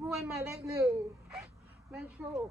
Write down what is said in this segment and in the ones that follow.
นักมวยมาเลขหนึ่งแม่โชค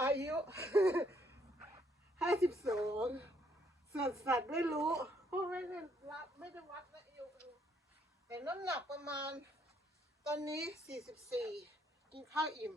อายุห้าสิบสองสัตว์สัตว์ไม่รู้เพราะไม่ได้รับไม่ได้วัดนะอายุแต่น้ำหนักประมาณ ตอนนี้สี่สิบสี่กินข้าวอิ่ม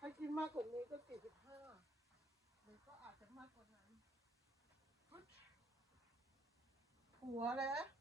ถ้ากินมากกว่านี้ก็สี่สิบห้าหรือก็อาจจะมากกว่านั้นผัวแล้ว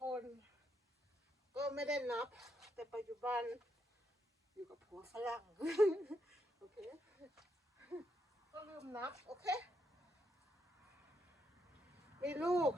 คน ก็ไม่ได้นับ แต่ปัจจุบันอยู่กับผัวฝรั่งโอเคก็ลืมนับ โอเค มีลูก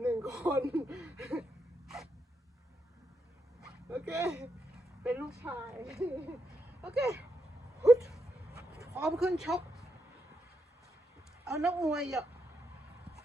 หนึ่งคน โอเค เป็นลูกชาย โอเคฮพร้อมขึ้นชก เอานักมวยอะ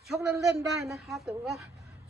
ชกเล่นๆได้นะคะ แต่ว่า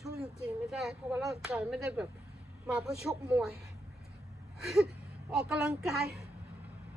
ชกจริงๆไม่ได้ เพราะว่าร่างกายไม่ได้แบบมาเพื่อชกมวย ออกกำลังกาย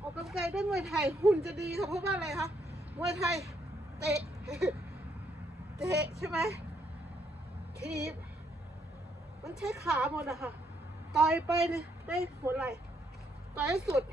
ออกกำลังกายด้วยมวยไทยหุ่นจะดีค่ะเพราะว่าอะไรคะมวยไทย เตะเตะใช่ไหมทีบมันใช้ขาหมดอะค่ะต่อยไปเนี่ยได้ผลอะไรต่อยให้สุด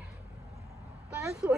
ต่อยให้สุด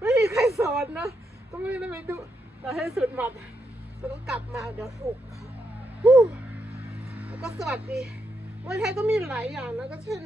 ไม่มีใครสอนนะก็ไม่ได้ไปดูต่อยให้สุดหมัดแล้วก็กลับมาเดี๋ยวถูกฮู้ แล้วก็สวัสดีมวยไทยก็มีหลายอย่างนะก็เช่น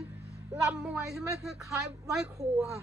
ลำมวยใช่ไหมคือคล้ายไหว้ครูค่ะ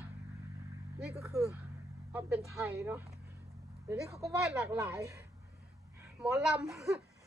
นี่ก็คือความเป็นไทยเนาะเดี๋ยวนี้เขาก็ไหว้หลากหลาย หมอล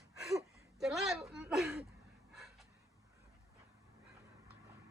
ำจะไล่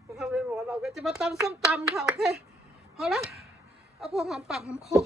จะทำเป็นหมอเราก็จะมาตำส้มตำค่ะโอเคพอละเอาพวกหอมปากหอมคอ